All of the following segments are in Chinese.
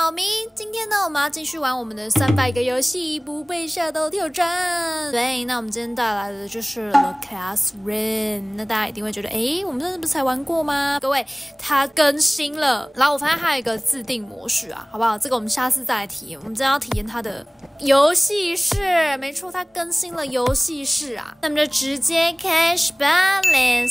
猫咪。今天呢，我们要继续玩我们的三百个游戏不被吓到挑战。对，那我们今天带来的就是 The Classroom。那大家一定会觉得，哎，我们真的不是才玩过吗？各位，它更新了。然后我发现还有一个自定模式啊，好不好？这个我们下次再来体验。我们真要体验它的游戏室。没错，它更新了游戏室啊。那么就直接开始吧，Let's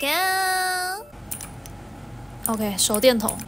go。OK，手电筒。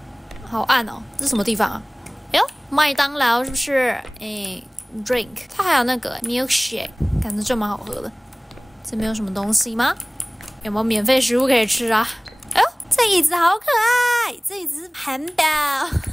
好暗哦，这是什么地方啊？哎呦，麦当劳是不是？哎，drink，它还有那个 milkshake，感觉就蛮好喝的。这没有什么东西吗？有没有免费食物可以吃啊？哎呦，这椅子好可爱，这椅子是汉堡，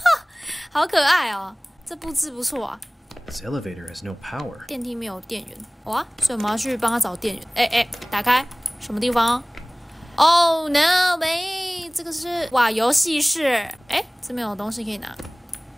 好可爱哦。这布置不错啊。This elevator has no power。电梯没有电源，哇，所以我们要去帮他找电源。哎哎，打开，什么地方？Oh no，没，这个是哇游戏室。哎。这边有东西可以拿。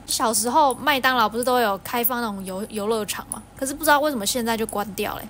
小时候麦当劳不是都有开放那种游游乐场吗？可是不知道为什么现在就关掉了。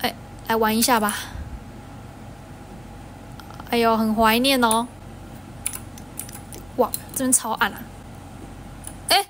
哎，来玩一下吧。哎呦，很怀念哦。哇，这边超暗啊。哎，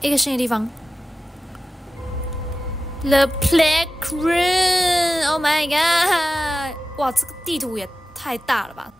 一个新的地方。The playground. Oh my god. 哇，这个地图也太大了吧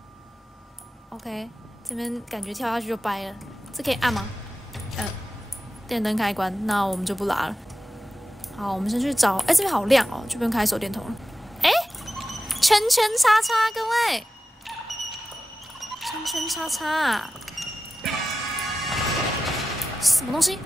！OK，这边感觉跳下去就掰了。这可以按吗？呃，电灯开关，那我们就不拉了。好，我们先去找。哎，这边好亮哦，就不用开手电筒了。哎，圈圈叉叉，各位，圈圈叉叉，什么东西？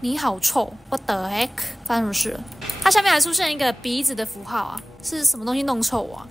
你好臭！What the heck？发生什么事了？它下面还出现一个鼻子的符号啊！是什么东西弄臭我？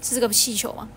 是这个气球吗？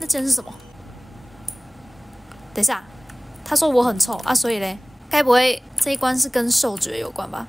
那真是什么？等一下，他说我很臭啊，所以嘞，该不会这一关是跟嗅觉有关吧？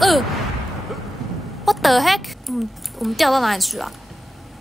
呃，What the heck？嗯，我们掉到哪里去了？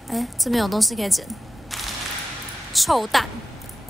哎，这边有东西可以捡。臭蛋，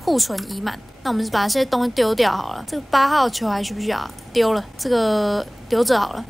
库存已满，那我们就把这些东西丢掉好了。这个八号球还需不需要？丢了，这个留着好了。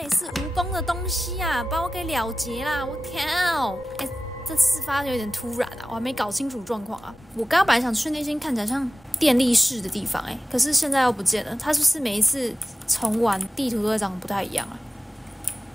类似蜈蚣的东西啊，把我给了结啦！我靠！哎，这事发的有点突然啊，我还没搞清楚状况啊。我刚刚本来想去那间看起来像电力室的地方，哎，可是现在又不见了。他是不是每一次重玩地图都会长得不太一样啊？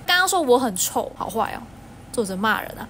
刚刚说我很臭，好坏哦！作者骂人啊！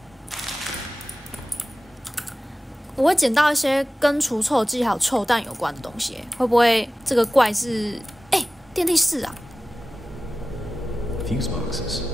我会捡到一些跟除臭剂还有臭蛋有关的东西，会不会这个怪是哎电力室啊？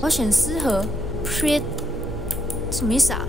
我选丝盒，pre，什么意思啊？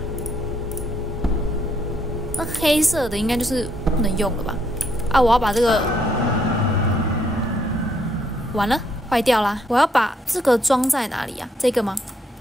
那黑色的应该就是不能用了吧？啊，我要把这个完了，坏掉啦！我要把这个装在哪里啊？这个吗？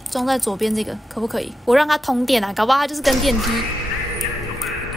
装在左边这个可不可以？我让它通电啊，搞不好它就是跟电梯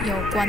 有关。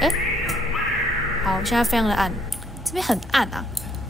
哎，好，现在非常的暗，这边很暗啊。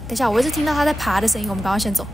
等一下，我一直听到他在爬的声音，我们赶快先走，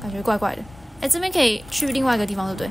感觉怪怪的。哎，这边可以去另外一个地方，对不对？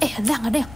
哎，很亮很亮，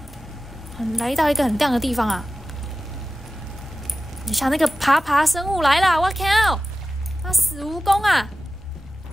来到一个很亮的地方啊！你想那个爬爬生物来了，我靠！那死蜈蚣啊！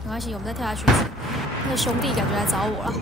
没关系，我们再跳下去。那个兄弟感觉来找我了。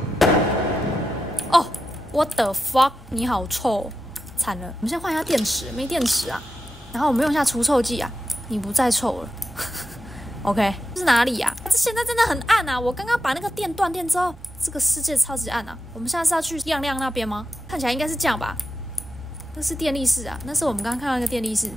哦，What the fuck！你好臭，惨了！我们先换一下电池，没电池啊。然后我们用一下除臭剂啊，你不再臭了。OK，这是哪里呀？这现在真的很暗啊！我刚刚把那个电断电之后，这个世界超级暗啊！我们现在是要去亮亮那边吗？看起来应该是这样吧。那是电力室啊，那是我们刚刚看到那个电力室。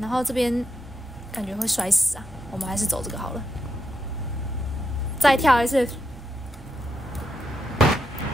然后这边感觉会摔死啊，我们还是走这个好了。再跳一次，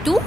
嘟。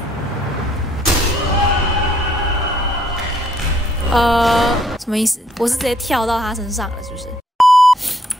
呃，什么意思？我是直接跳到他身上了，是不是？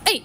哎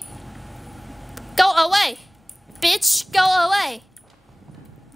，Go away，bitch，Go away！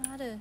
妈的！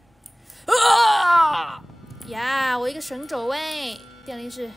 啊！呀，我一个神走位，电力室，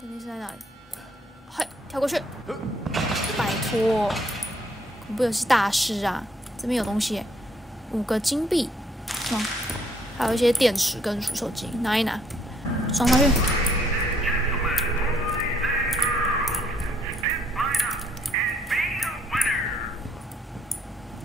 电力室在哪里？嘿，跳过去！拜托，恐怖游戏大师啊！这边有东西，五个金币，装，还有一些电池跟除臭剂，拿一拿，装上去。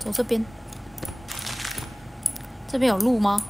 走这边。这边有路吗？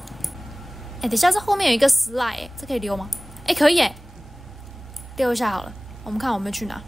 哎，等下，这后面有一个 slide，哎，这可以溜吗？哎，可以，哎，溜一下好了。我们看我们去哪？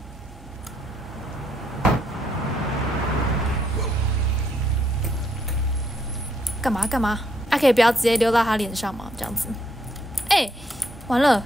干嘛干嘛？啊，可以不要直接溜到他脸上吗？这样子。哎，完了，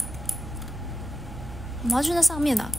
我们要去那上面呢。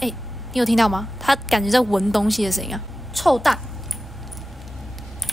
哎，你有听到吗？他感觉在闻东西的声音啊，臭蛋。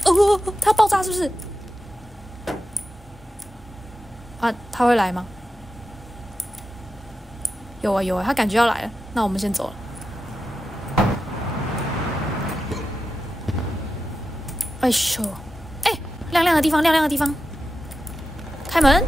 哦，它爆炸是不是？啊，他会来吗？有啊有啊，他感觉要来了，那我们先走了。哎呦，哎，亮亮的地方，亮亮的地方，开门。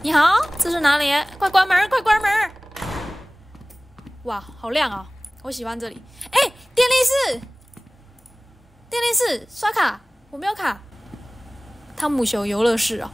你好，这是哪里？快关门，快关门！哇，好亮啊，我喜欢这里。哎，电力室。电力室刷卡，我没有卡。汤姆熊游乐室啊。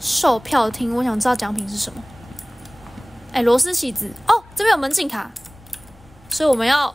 售票厅，我想知道奖品是什么。哎，螺丝起子哦，这边有门禁卡，所以我们要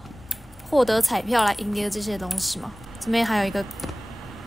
获得彩票来赢得这些东西嘛。这边还有一个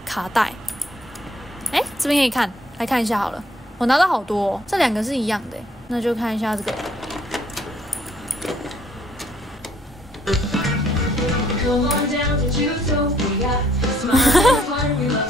卡带。哎，这边可以看，来看一下好了。我拿到好多，这两个是一样的，那就看一下这个。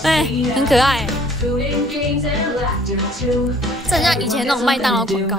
哎，很可爱。这像以前那种麦当劳广告。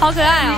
好可爱哦！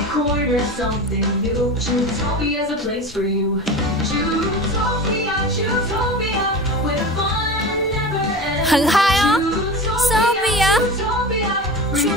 很嗨哦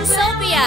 ，Sovia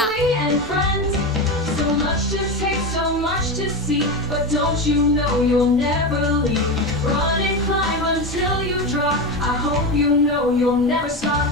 ，Sophia，Sophia。see, but don't you know you'll never leave? Run and climb until you drop. I hope you know you'll never stop.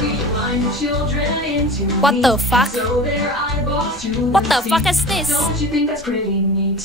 We blind children into What the fuck? So their eyeballs to what the fuck is this? Don't you think that's pretty neat?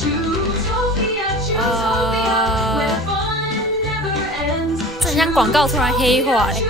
Chootopia, Chootopia, uh... where fun never ends. 这像广告突然黑化嘞。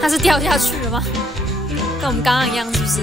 它是掉下去了吗？ 跟我们刚刚一样，是不是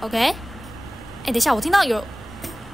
？OK，哎，等一下，我听到有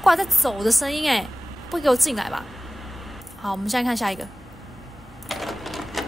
挂在走的声音，哎，不会给我进来吧？好，我们现在看下一个，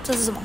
这是什么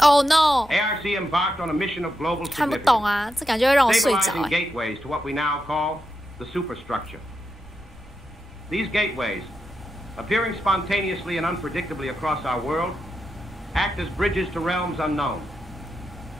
？Oh no！ARC embarked on a mission of global. 看不懂啊，这感觉会让我睡着。gateways to what we now call the superstructure. These gateways appearing spontaneously and unpredictably across our world, act as bridges to realms unknown,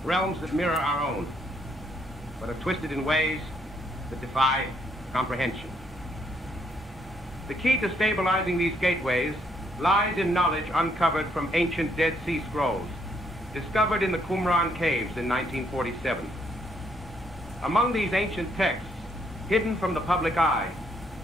realms that mirror our own, but are twisted in ways that defy comprehension. The key to stabilizing these gateways lies in knowledge uncovered from ancient Dead Sea Scrolls, discovered in the Qumran caves in 1947. Among these ancient texts, hidden from the public eye,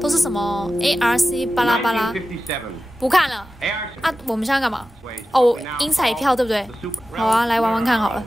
都是什么 A R C 巴拉巴拉，不看了啊！我们现在干嘛？哦，赢彩票对不对？好啊，来玩玩看好了。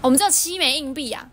我们只有七枚硬币呀！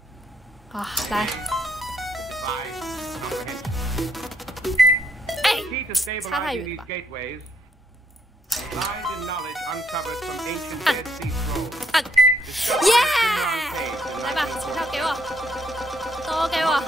啊，来。哎，差太远了吧？按，耶！来吧，彩票给我。都给我，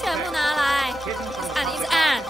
全部拿来，按一直按，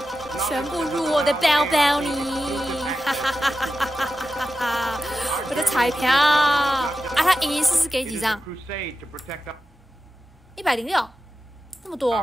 全部入我的包包里，哈哈哈哈哈哈！我的彩票，啊，他一次是给几张？一百零六，这么多，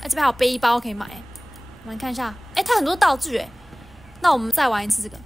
哎，这边还有背包可以买，我们看一下，哎，它很多道具，哎，那我们再玩一次这个。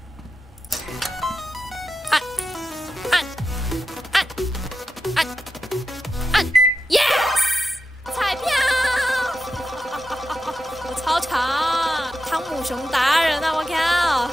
熊大人啊！我靠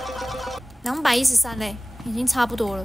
两百一十三嘞，已经差不多了。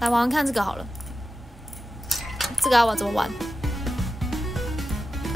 来玩玩看这个好了，这个要玩怎么玩？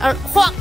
二晃，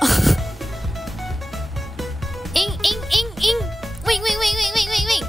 赢赢赢赢，win win win win win win win，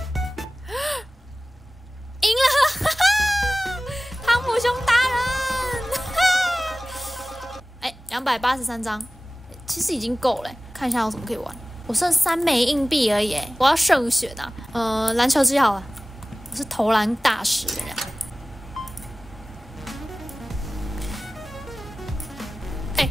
赢了，哈哈，汤姆熊大人，哎，两百八十三张，其实已经够了，看一下有什么可以玩。我剩三枚硬币而已，我要胜选啊。呃，篮球机好了，我是投篮大师。哎，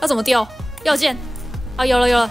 要怎么丢？要件啊，有了有了。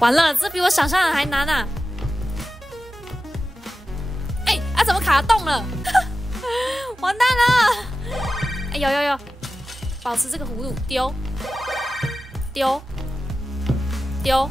完了，这比我想象的还难啊！哎，啊，怎么卡洞了？完蛋了！哎，有有有，保持这个弧度，丢，丢，丢，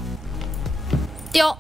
丢。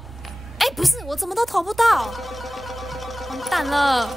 哎，不是，我怎么都投不到，完蛋了！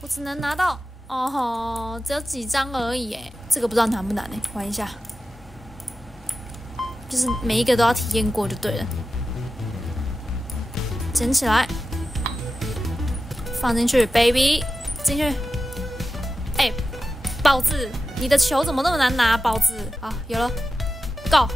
我只能拿到，哦吼，只有几张而已。哎，这个不知道难不难呢？玩一下，就是每一个都要体验过就对了。捡起来，放进去，baby，进去。宝子，你的球怎么那么难拿？宝子，好，有了，Go！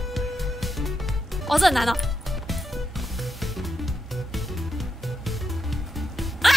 哦，这很难哦。啊！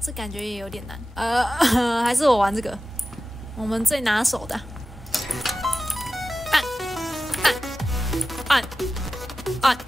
这感觉也有点难。呃，还是我玩这个，我们最拿手的。按，按，按，按，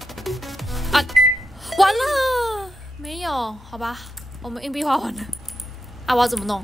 按，完了，没有，好吧，我们硬币花完了。啊，我要怎么弄？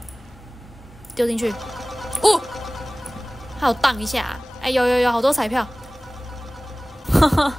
丢进去，哦，还有荡一下，哎，有有有好多彩票，哈哈，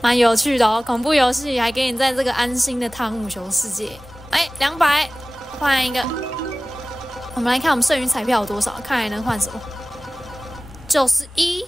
蛮有趣的哦，恐怖游戏还给你在这个安心的汤姆熊世界，哎，两百，换一个，我们来看我们剩余彩票有多少，看还能换什么，九十一，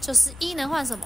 九十一能换什么？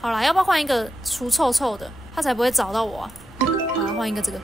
好啦，要不要换一个除臭臭的，他才不会找到我啊，好，换一个这个，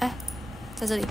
哎，在这里。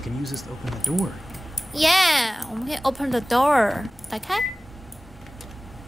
Yeah，我们可以 open the door，打开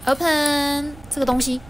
，open 这个东西。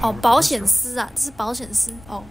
哦，保险丝啊，这是保险丝哦。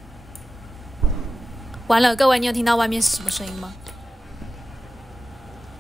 完了，各位，你有听到外面是什么声音吗？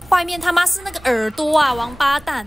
外面他妈是那个耳朵啊，王八蛋！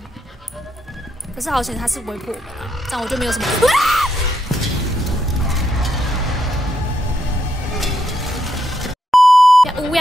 可是好险，他是不会破门啊，这样我就没有什么。乌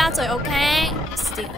嘴，OK，死定了。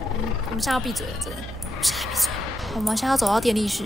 我们现在要闭嘴了，真的。我们现在闭嘴。我们现在要走到电力室。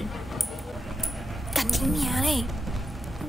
干你娘嘞！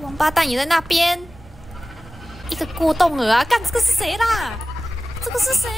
王八蛋也在那边。一个过洞鹅啊！干，这个是谁啦？这个是谁？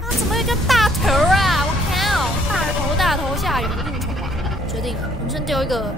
啊，怎么有个大头啊？我靠！大头大头下有蛀虫啊！决定了，我们先丢一个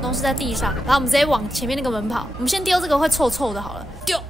东西在地上，然后我们直接往前面那个门跑。我们先丢这个会臭臭的，好了。丢。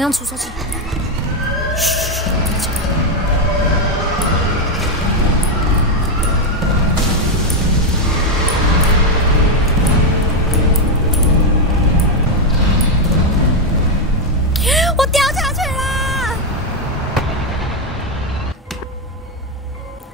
先用除臭剂。嘘，我掉下去了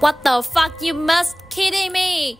！What the fuck? You must kidding me！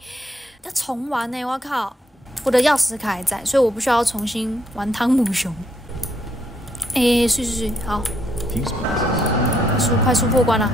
要重玩呢！我靠！我的钥匙卡还在，所以我不需要重新玩汤姆熊。哎，睡睡睡，好，快速快速破关了。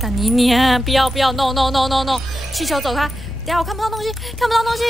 干你娘！不要不要，no no no no no！气球走开，等下我看不到东西，看不到东西。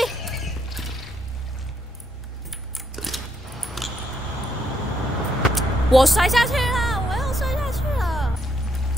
我摔下去了，我要摔下去了。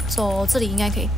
走，这里应该可以。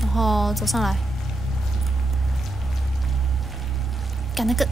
然后走上来，赶那个，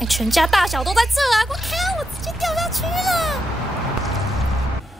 哎，全家大小都在这啊！我靠，我直接掉下去了。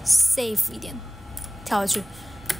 safe 一点，跳下去，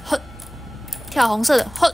哼，跳红色的，哼，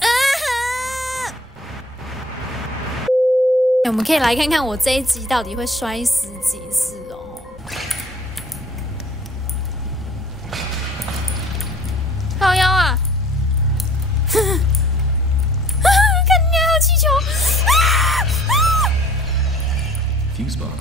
啊哈！我们可以来看看我这一集到底会摔死几次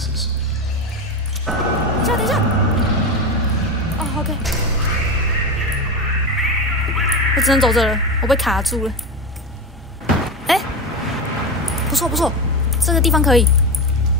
等一下，等一下。哦，OK，我只能走这了，我被卡住了。哎，不错不错，这个地方可以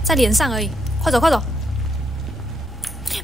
在脸上而已。快走快走，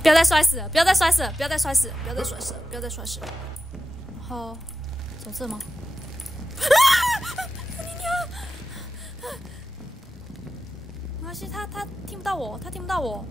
不要再摔死了，不要再摔死了，不要再摔死了，不要再摔死了，不要再摔死了。好，走这吗？关系，他他听不到我，他听不到我。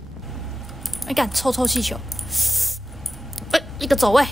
哎，干抽抽气球！哎，一个走位，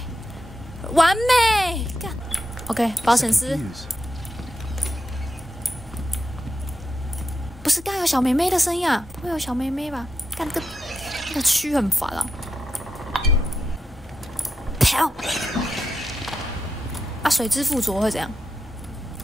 完美！干，OK，保险丝。不是，刚有小妹妹的声音啊，不会有小妹妹吧？干这那个蛆很烦啊！跑！啊，水之附着会怎样？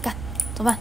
干，怎么办？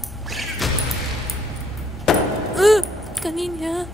嗯，干你娘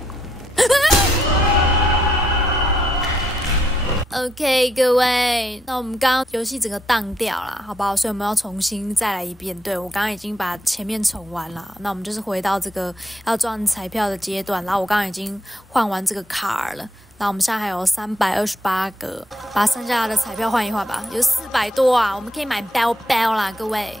！OK，各位，那我们刚刚游戏整个荡掉了，好不好？所以我们要重新再来一遍。对我刚刚已经把前面重完了，那我们就是回到这个要赚彩票的阶段。然后我刚刚已经换完这个卡了，那我们现在还有三百二十八个，把剩下的彩票换一换吧。有四百多啊，我们可以买包包啦，各位。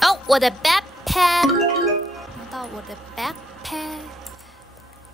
哦，我的 Bell backpack，拿到我的 backpack。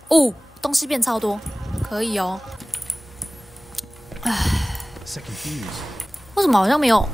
哦，东西变超多，可以哦。唉，为什么好像没有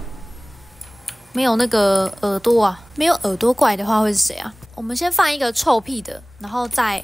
没有那个耳朵啊？没有耳朵怪的话会是谁啊？我们先放一个臭屁的，然后在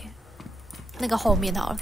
那个后面好了。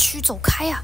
蛆走开呀！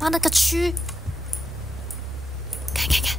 妈那个蛆！看看看！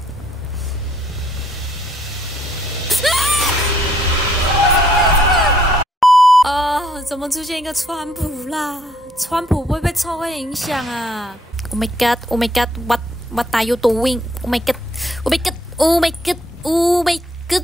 啊！怎么出现一个川普啦？川普不会被臭味影响啊？Oh my god! Oh my god! What What are you doing? Oh my god! Oh my god! Oh my god! Oh my god!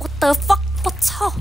What the fuck? 我操！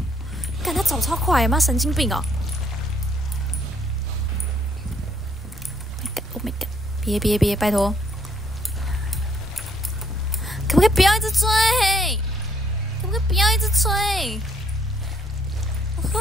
看他走超快，妈神经病哦！Oh my god! Oh my god! 别别别，拜托！可不可以不要一直追？可不可以不要一直追？哦，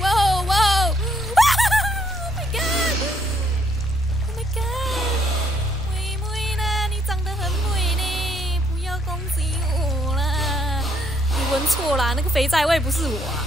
哇哦哇哦！Oh my god！Oh my god！妹妹啦，你长得很美呢，不要攻击我啦！你闻错啦，那个肥仔味不是我啊！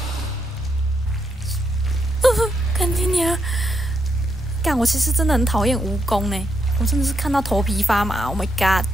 干爹娘！干，我其实真的很讨厌蜈蚣呢，我真的是看到头皮发麻。Oh my god！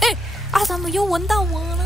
哎，啊，他们又闻到我了。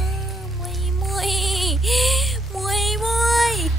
妹妹，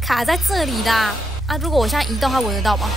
卡在这里啦！啊，如果我现在移动，它闻得到吗？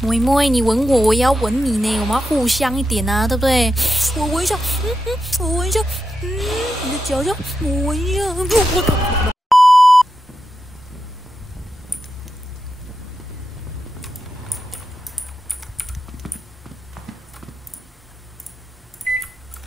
妹妹，你闻我，我也要闻你呢，我们要互相一点啊，对不对？我闻一下，嗯嗯，我闻一下，嗯，你的脚脚，我闻一下。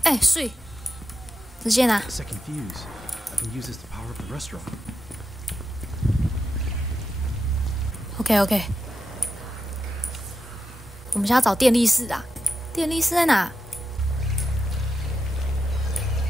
哎，睡，直接拿。OK OK，我们现在找电力室啊！电力室在哪？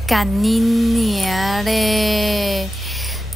干你娘嘞！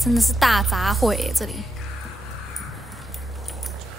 真的是大杂烩，这里。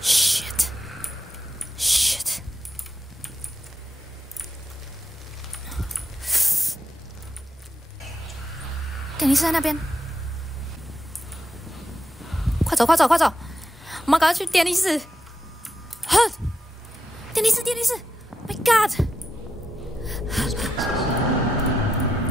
shit shit 电力室在那边，快走快走快走！我们赶快去电力室。哼，电力室电力室，My God！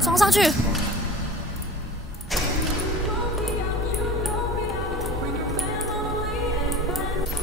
装上去。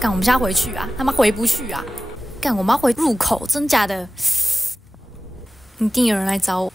干，我们现在回去啊！他妈回不去啊！干，我妈回入口，真假的？一定有人来找我。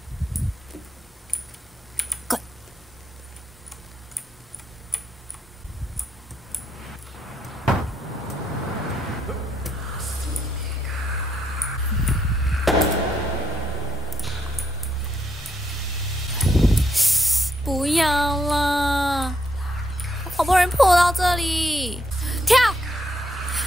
好不容易人破到这里，跳！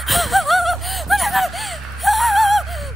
快点快点！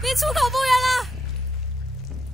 离出口不远了。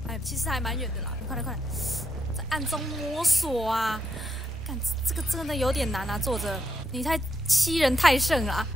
哎，其实还蛮远的啦，快点快点，在暗中摸索啊！干，这个真的有点难啊，作者，你太欺人太甚了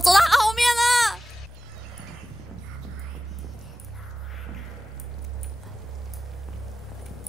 走到后面了，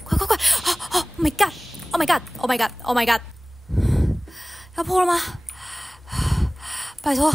快快快！哦哦，Oh my god！Oh my god！Oh my god！Oh my god！要破了吗？拜托！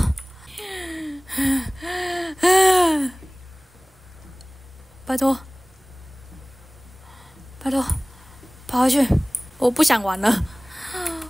拜托！拜托！跑回去！我不想玩了，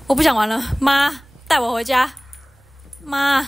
我不想玩了！妈，带我回家！妈！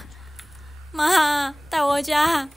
妈，带我回家！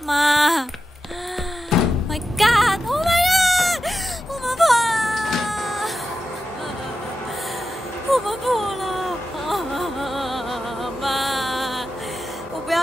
妈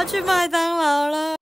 去麦当劳了。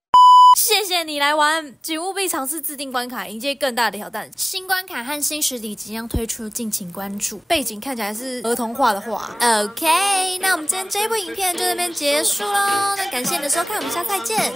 谢谢你来玩，请务必尝试自定关卡，迎接更大的挑战。新关卡和新实体即将推出，敬请关注。背景看起来是儿童画的画。OK，那我们今天这部影片就这边结束喽。那感谢你的收看，我们下次再见，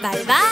拜拜。